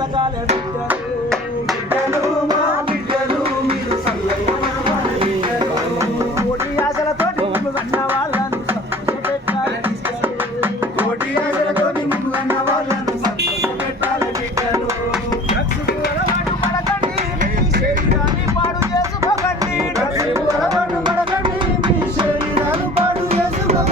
పథకాలు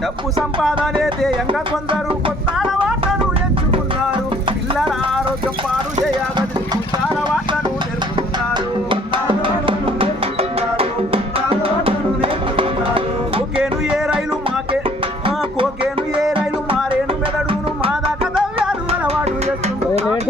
డబ్బు సంపాదనే ధ్యేయంగా కొందరు కొత్త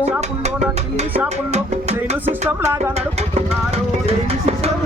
షాపుల్లో నా కిన్ని షాపుల్లో జైలు సిస్టమ్ లాగా నడుపుతున్నారు జైలు సిస్టమ్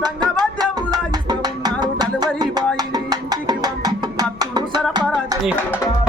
ఉచితంగా మద్యం దాగిస్తూ ఉన్నారు. డెలివరీ బాయిని ఇంటికి పంపి భక్తులు సరఫరా చేస్తారు.